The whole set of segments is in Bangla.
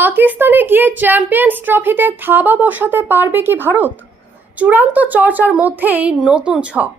পাকিস্তানে গিয়ে চ্যাম্পিয়ন্স ট্রফিতে থাবা বসাতে পারবে কি ভারত? চূড়ান্ত চর্চার মধ্যেই নতুন ছক।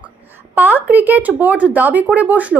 পাক ক্রিকেট বোর্ড দাবি করে বসল,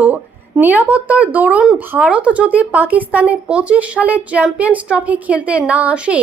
নিরাপত্তার দরুন ভারত যদি পাকিস্তানে পঁচিশ সালে চ্যাম্পিয়ন্স ট্রফি খেলতে না আসে,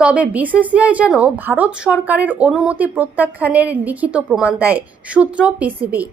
তবে বিসিসিআই যেন ভারত সরকারের অনুমতি প্রত্যাখ্যানের লিখিত প্রমাণ দেয়, সূত্র পিসিবি।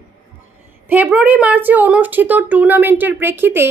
ফেব্রুয়ারি, মার্চে অনুষ্ঠিত টুর্নামেন্টের প্রেক্ষিতে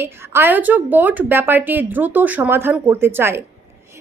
আয়োজক বোর্ড ব্যাপারটি দ্রুত সমাধান করতে চায়।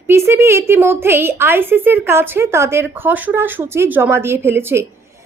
পিসিবি ইতিমধ্যেই আইসিসির কাছে তাদের খসড়া সূচি জমা দিয়ে ফেলেছে,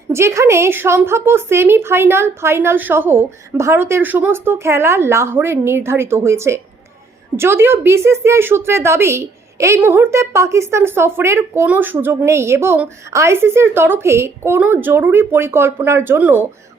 যেখানে সম্ভাব্য সেমিফাইনাল, ফাইনাল সহ ভারতের সমস্ত খেলা লাহোরে নির্ধারিত হয়েছে। যদিও বিসিসিআই সূত্রে দাবি, এই মুহূর্তে পাকিস্তান সফরের কোনো সুযোগ নেই এবং আইসিসির তরফে কোনো জরুরি পরিকল্পনার জন্য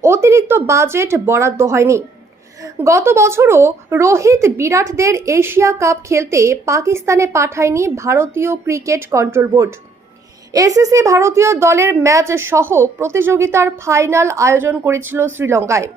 অতিরিক্ত বাজেট বরাদ্দ হয়নি। গত বছরও রোহিত বিরাটদের এশিয়া কাপ খেলতে পাকিস্তানে পাঠায়নি ভারতীয় ক্রিকেট কন্ট্রোল বোর্ড। এসিসি ভারতীয় দলের ম্যাচ সহ প্রতিযোগিতার ফাইনাল আয়োজন করেছিল শ্রীলঙ্কায়।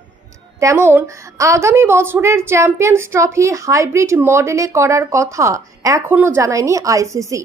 তেমন আগামী বছরের চ্যাম্পিয়ন্স ট্রফি হাইব্রিড মডেলে করার কথা এখনও জানায়নি আইসিসি।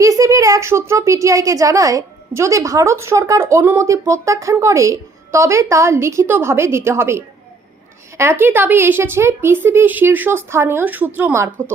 পিসিবির এক সূত্র পিটিআইকে জানায়, যদি ভারত সরকার অনুমতি প্রত্যাখ্যান করে, তবে তা লিখিতভাবে দিতে হবে। একই দাবি এসেছে পিসিবি শীর্ষস্থানীয় সূত্র মারফত।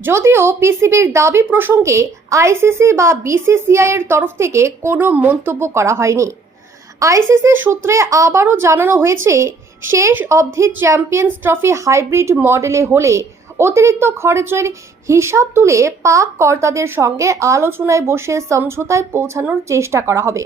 যদিও পিসিবির দাবি প্রসঙ্গে আইসিসি বা বিসিসিআই এর তরফ থেকে কোনো মন্তব্য করা হয়নি। আইসিসি সূত্রে আবারও জানানো হয়েছে, শেষ অবধি চ্যাম্পিয়ন্স ট্রফি হাইব্রিড মডেলে হলে অতিরিক্ত খরচের হিসাব তুলে পাক কর্তাদের সঙ্গে আলোচনায় বসে সমঝোতায় পৌঁছানোর চেষ্টা করা হবে।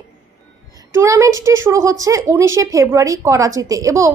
টুর্নামেন্টটি শুরু হচ্ছে উনিশে ফেব্রুয়ারি করাচিতে এবং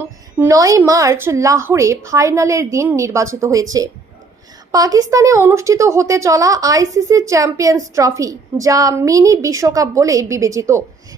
নয় মার্চ লাহোরে ফাইনালের দিন নির্বাচিত হয়েছে। পাকিস্তানে অনুষ্ঠিত হতে চলা আইসিসি চ্যাম্পিয়ন্স ট্রফি, যা মিনি বিশ্বকাপ বলে বিবেচিত।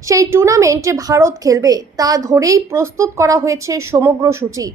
সেই টুর্নামেন্টে ভারত খেলবে, তা ধরেই প্রস্তুত করা হয়েছে সমগ্র সূচি।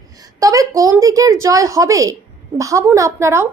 তবে কোন দিকের জয় হবে, ভাবুন আপনারাও।